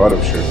Բարև շեֆ։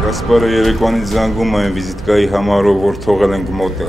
Գասպարը երեկոանից զանգում է այն վիզիտկայի համարով, որ թողել ենք մոտը։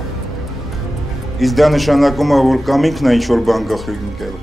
Իսկ դա նշանակում է, որ կամ ինքն է ինչ-որ բան գլխի ընկել։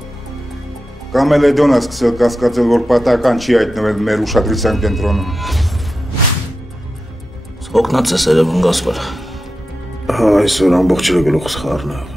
Կամ էլ Էդոնը սկսել կասկածել, որ պատական չի հայտնվել մեր ուշադրության կենտրոնում։ Օգնած ես երևում Գասպար։ Հա, այսօր ամբողջը գլուխս խառն է եղել։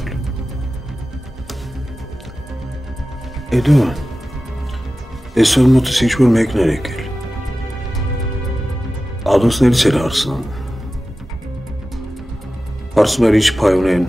Էդոն, այսօր մոտս ինչ-որ մեկն էր եկել։ Ադոսներից էր հարցնում։ Հարցում էր ինչ փայ ունեն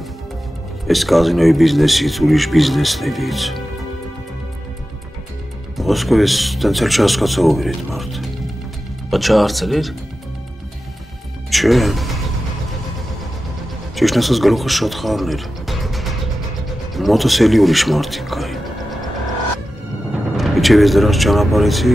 այս կազինոյի բիզնեսից, ուրիշ բիզնեսներից։ Ոսկով ես տենց էլ չհասկացա ով էր այդ մարդը։ Բա չհարցրիր։ Չէ։ Ճիշտ ասած գլուխը շատ խառն էր։ Մոտս էլի ուրիշ մարդիկ կային։ Ինչև ես դրանց ճանապարհեցի,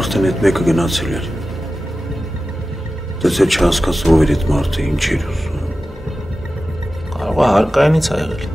արդեն այդ մեկը գնացել էր։ Դες էլ չհասկացա ով էր այդ մարդը, ինչ էր ուզում։ Կարող է հարկայինից ա եղել։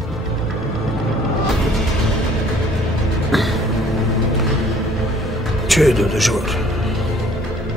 Չէ, դու դժվար։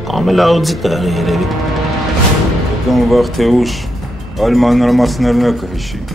Կամ էլ աուդիտ ա եղել երևի։ Կամ վաղ թե ուշ այլ մանրամասներն կհիշի։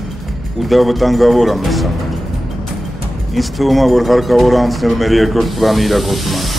Ու դա վտանգավոր է մեզ համար։ Ինձ թվում է, որ հարկավոր անցնել մեր երկրորդ պլանի իրագործման։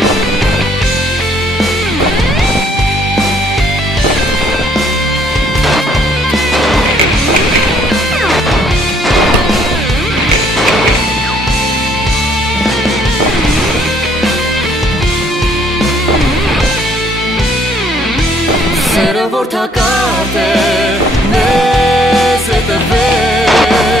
մեզ է տրվել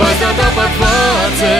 Բայց դա տապակված է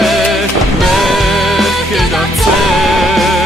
մեղք է դարձել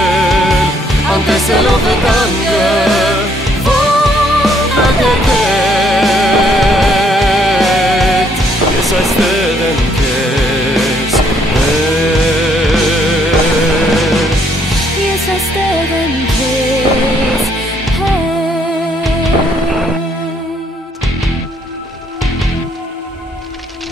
Անտեսելով վտանգը որ ագերբետ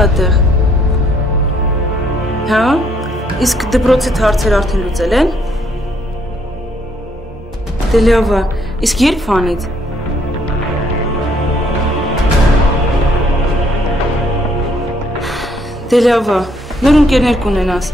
Այդտեղ։ Հա? Իսկ դպրոցի հարցեր արդեն լուծել են։ Դե լավ է։ Իսկ երբ ֆանից։ Դե լավ է։ Նոր ընկերներ կունենաս։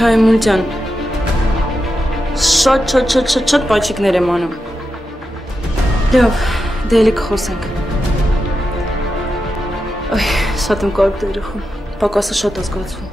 Հայ Մունջան։ Շատ շատ շատ շատ պաչիկներ եմ անում։ Լավ, դե էլի կխոսենք։ շատ եմ կարիք դու երախում։ Պակասը շատ է զգացվում։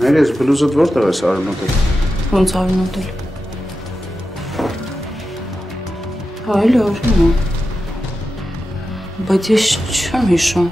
Ներես բլուզդ որտեղ ես արմատել։ Ոնց արնոտել։ Այլ արում է։ Բայց ես չեմ հիշում։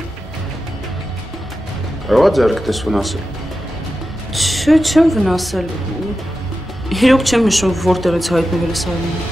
Կարողա ձեռք դες վնասել։ Չէ, չեմ վնասել։ Իրոք չեմ հիշում որտեղից հայտնվել է սարանը։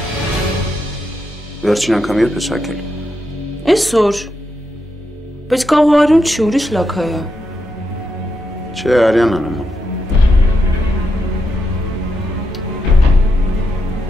Վերջին անգամ երբ ես հակել։ Այսօր։ Բայց կաղարուն չի, ուրիշ լակայ է։ Չէ, Արիանա նման։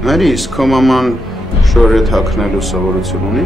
Մերի, իսկ քո մաման շորետ հակնելու սովորություն ունի։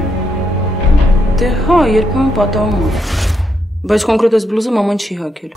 Դե հա, երբեմն պատահում է։ Բայց կոնկրետ այս բլուզը մաման չի հագել։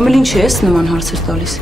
Ամեն ինչ ես նման հարցեր տալիս։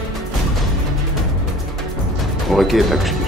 Ուղղակի հետաքրքիր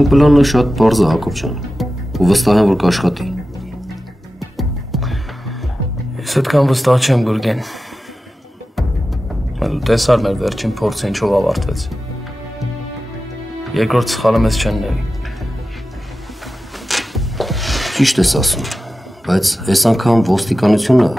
Իմ պլանը շատ པարզ է, Հակոբ ջան։ Ու վստահ եմ, որ կաշխատի։ Ես այդքան վստահ չեմ Գուրգեն։ Դու տեսար մեր վերջին փորձը ինչով ավարտվեց։ Երկրորդ սխալը մեզ չեն ների։ Ճիշտ ես ասում, բայց այս անգամ ոստիկանությունը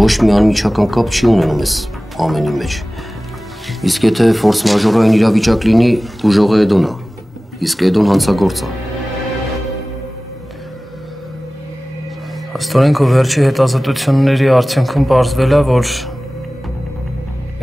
ոչ մի անմիջական կապ չի ունենում այս ամենի մեջ։ Իսկ եթե ֆորս մաժորային իրավիճակ լինի, ուժողը Էդոնա։ Իսկ Էդոն հանցագործ է։ Աստորեն քո վերջի հետազոտությունների արդյունքում ողջվել է, որ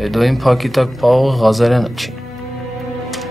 Էդոյին փակի տակ պահողը Ղազարյանը չի։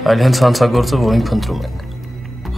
Այլ հենց հանցագործը, որին փնտրում ենք։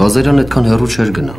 Ղազարյան այդքան հեռու չէր գնա։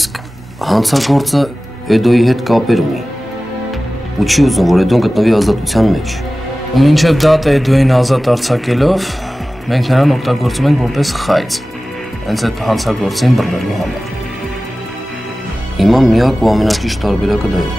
Իսկ հանցագործը Էդոյի հետ կապեր ունի։ Ու չի ուզում, որ Էդոն գտնվի ազատության մեջ։ Ու մինչև դատը Էդոյին ազատ արձակելով, մենք նրան օգտագործում ենք որպես խայծ։ Հենց այդ հանցագործին բռնելու համար։ Հիմա միակ ու ամենաճիշտ տարբերակը դա է։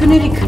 Կներիք,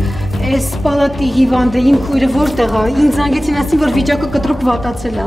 այս պալատի հիվանդը իմ քույրը որտեղ է։ Ինձ զանգեցին ասին, որ վիճակը կտրուկ վատացել է։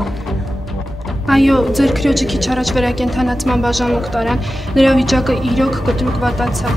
Այո, ձեր քրոջը քիչ առաջ վերակենդանացման բաժանմունք տարան։ Նրա վիճակը իրոք կտրուկ վատացավ։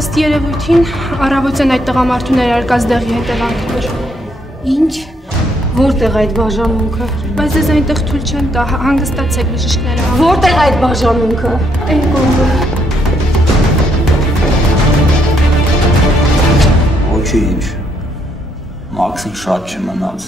Ըստ երևույթին առավոտյան այդ տղամարդու ներարկած դեղի հետևանքներ։ Ինչ։ Որտեղ այդ բաժանմունքը։ Բայց ես այնտեղ թույլ չեմ տա, հա- հանգստացեք բժիշկները։ հա- Որտեղ այդ բաժանմունքը։ Այն կողմը։ Ոչինչ։ Մաքսին շատ չմնաց։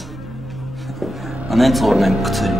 Անենց օրն եմ գցել,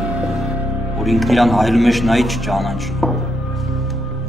որ ինքն իրան հայրու մեջ նայի չճանաչի։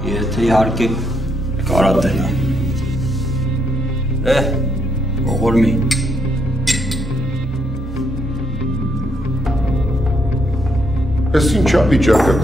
Եթե իհարկե կարա դենա։ Է, ողորմի։ Էս ինչա վիճակը։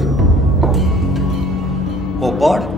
Հոպար։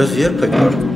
Ես երբ եք գար։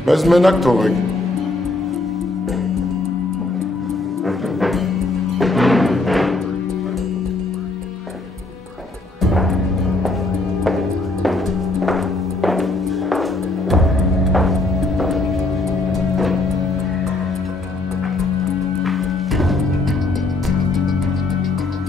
Մեզ մենակ թողեք։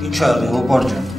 Ինչ ա եղել հոպար ջան։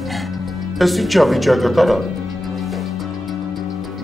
Էս ինչա վիճակը տարա։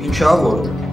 Ինչա որ։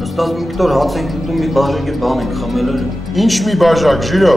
Նստած մի կտոր հաց ենք ուտում, մի բաժակի բան ենք խմել էլ։ Ինչ մի բաժակ, Ժիրո։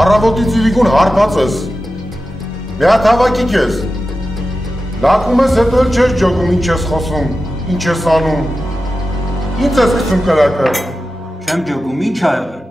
Առավոտից իրիկուն հարբած ես։ Մի հատ հավաքի քեզ։ Լակում ես հետո էլ չես ջոգում, ինչ ես խոսում, ինչ ես անում։ Ինչ ես գցում կրակը։ Չեմ ջոգում, ինչ ա եղել։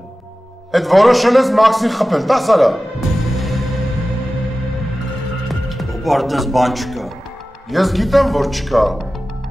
Այդ որոշել ես Մաքսին խփել, տաս արա։ Հոպար դες բան չկա։ Ես գիտեմ, որ չկա։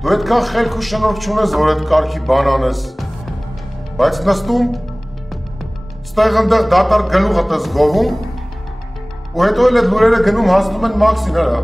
Դու այդքան խելք ու շնորհք չունես, որ այդ կարգի բան անես։ Բայց նստում ստեղ ընդեղ դատար գլուխդ ես գովում ու հետո էլ այդ լուրերը գնում հասնում են Մաքսին, հա։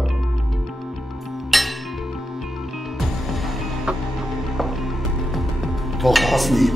Թող հասնի։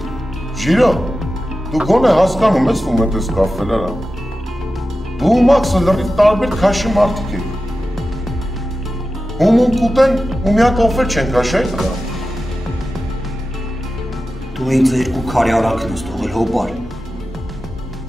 Ժիրո, դու գոնե հասկանում ես, ում ես կապվել, հա։ Դու ու Մաքսը լրիվ տարբեր քաշի մարդիկ եք։ Ում ում կուտեն ու մի հատ օֆեր չեն քաշել դրա։ Դու ինձ երկու քարի արակն ես թողել հոպար։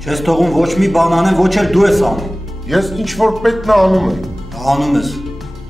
Չես թողում ոչ մի բան անեմ, ոչ էլ դու ես անում։ Ես ինչ որ պետքն է անում եմ։ Անում ես,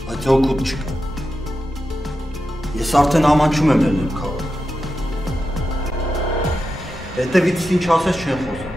բայց օգուտ չկա։ Ես արդեն ամանչում եմ ելնել քաղաք։ Հետևից ինչ ասես չեն խոսում։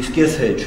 Իսկ ես հեչ։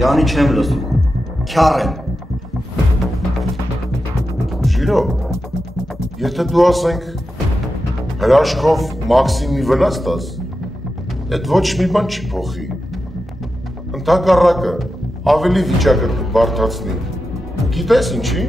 Յանի չեմ լսում։ Քյար եմ։ Ժիրո, եթե դու ասենք հրաշքով Մաքսիմի վնաս տաս, այդ ոչ մի բան չի փոխի։ Ընդհակառակը ավելի վիճակը կբարթացնի։ Ու Գիտես ինչի՞։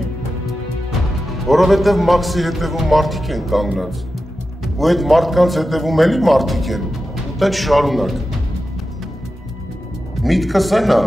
Որովհետև Մաքսի հետևում մարդիկ են կանգնած։ Ու այդ մարդկանց հետևում էլի մարդիկ են։ Ու տեն շարունակ։ Միտքս այն է,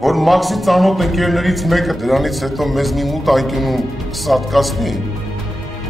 որ Մաքսի ծանոթ ընկերներից մեկը դրանից հետո մեզ մի մութ անկյունում կսատկացնի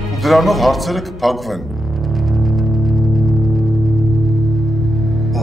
ու դրանով հարցերը կփակվեն։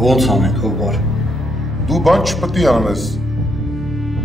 ո՞նց անենք հոպար։ Դու բան չպետք է անես։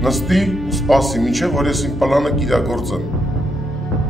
Նստի ու սպասի, մինչև որ ես իմ պլանը կիրագործեմ։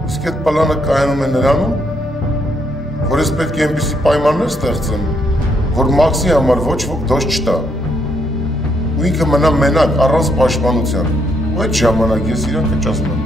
Իսկ այդ պլանը կայանում է նրանում, որ ես պետք է այնպիսի պայմաններ ստեղծեմ, որ Մաքսի համար ոչ ոք դոս չտա։ Ու ինքը մնա մենակ առանց պաշտպանության։ Ու այդ ժամանակ ես իրան կճազմեմ։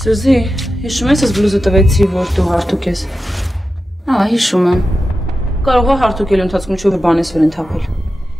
Սուզի, հիշում ես ես բլուզը տվեցի, որ դու հարթուկ ես։ Ահա, հիշում եմ։ Կարող է հարթուկել ընթացքում չէ բանես վեր ընթափել։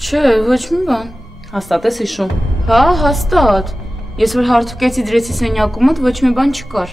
Չէ, ոչ մի բան։ Հաստատ ես հիշում։ Հա, հաստատ։ Ես որ հարթուկեցի դրեցի սենյակում մոտ ոչ մի բան չկար։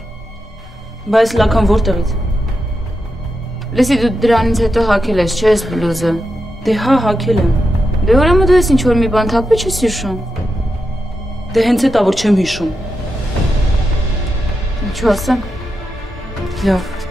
Բայց լական որտեղից։ Լսի դու դրանից հետո հակել ես, չէ՞ ես բլուզը։ Դե հա, հակել եմ։ Դե ուրեմն դու ես ինչ որ մի բան թափի չես հիշում։ Դե հենց էտա որ չեմ հիշում։ Ինչու ասեմ։ Լավ։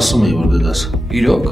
Սպասում էի, որ դդաս։ Իրոք։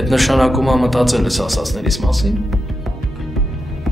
Այդ նշանակումը մտածել ես ասածներից մասին։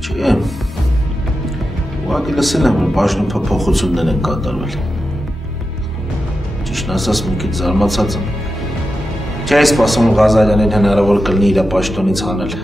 Չէ։ Ուղղակի լսել եմ, որ բաժնում փոփոխություններ են կատարվել։ Ճիշտն ասած, մի քիչ զարմացած եմ։ Չէ, սպասում Ղազարյանին հնարավոր կլինի իր պաշտոնից հանել։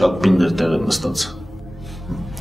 Շատ բինդեր տեղ է նստած։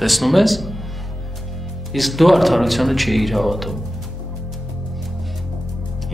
Տեսնում ես։ Իսկ դու արդարությանը չէիր հավատում։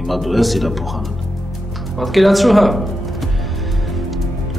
Հիմա դու ես իր փոխանան։ Պատկերացրու հա։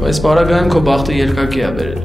Բայց բարագայում քո բախտը երկակի է վերել։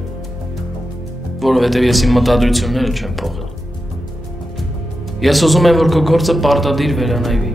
Որովհետև ես իմ մտադրությունները չեմ փոխել։ Ես ուզում եմ, որ քո գործը պարտադիր վերանայվի։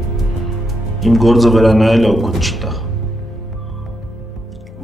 Իմ գործը վերանայելը օգուտ չի տա։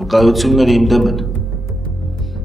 Վկայությունները իմ դեմ են։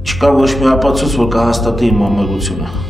Չկա ոչ մի ապացույց, որ կհաստատի իմ ամերությունը։